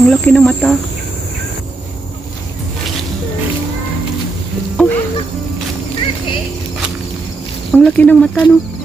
Ang laki ng mata. Oh. Ang laki ng mata, no?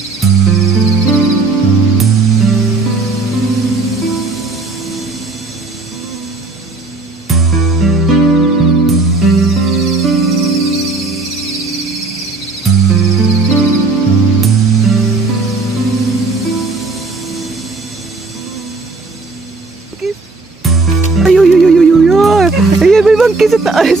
Ayan, may monkey sa taas.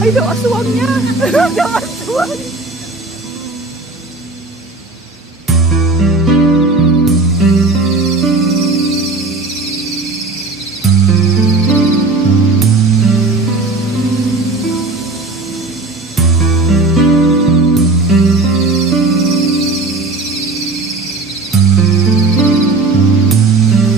Ay, daw aswang niya. daw aswang.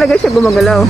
Talaga siya gumagalaw.